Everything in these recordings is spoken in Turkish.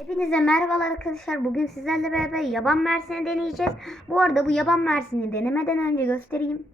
Hepinize merhabalar arkadaşlar. Bugün sizlerle beraber yaban mersini deneyeceğiz. Bu arada bu yaban mersini denemeden önce göstereyim.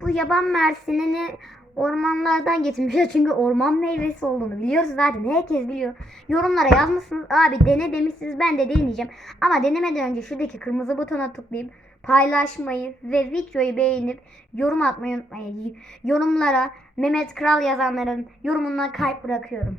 Bu yaban mersinini ormanlardan getirmişler. Çünkü orman meyvesi olduğunu biliyoruz zaten. Herkes biliyor. Yorumlara yazmışsınız. Abi dene demişsiniz. Ben de deneyeceğim. Ama denemeden önce şuradaki kırmızı butona tıklayıp paylaşmayı ve videoyu beğenip yorum atmayı unutmayın. Yorumlara Mehmet Kral yazanların yorumuna kalp bırakıyorum.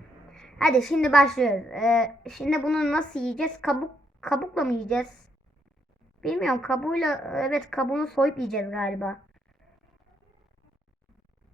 Hadi şimdi başlıyoruz. Ee, şimdi bunu nasıl yiyeceğiz? Kabuk kabukla mı yiyeceğiz? Bilmiyorum. Kabuğuyla evet kabuğunu soyup yiyeceğiz galiba.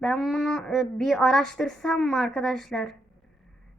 Ben bunu e, bir araştırsam mı arkadaşlar?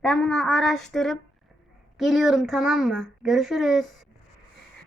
Ben bunu araştırıp geliyorum tamam mı? Görüşürüz.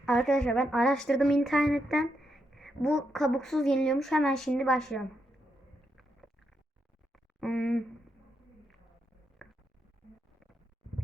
Arkadaşlar ben araştırdım internetten. Bu kabuksuz yeniliyormuş. Hemen şimdi başlayalım.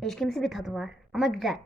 Eşkimsi bir tadı var ama güzel.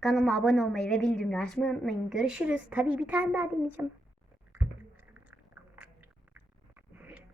Kanalıma abone olmayı ve bildirimleri açmayı unutmayın. Görüşürüz. Tabii bir tane daha deneyeceğim.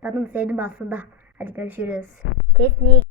Tadını sevdim aslında. Hadi görüşürüz. Kesnik.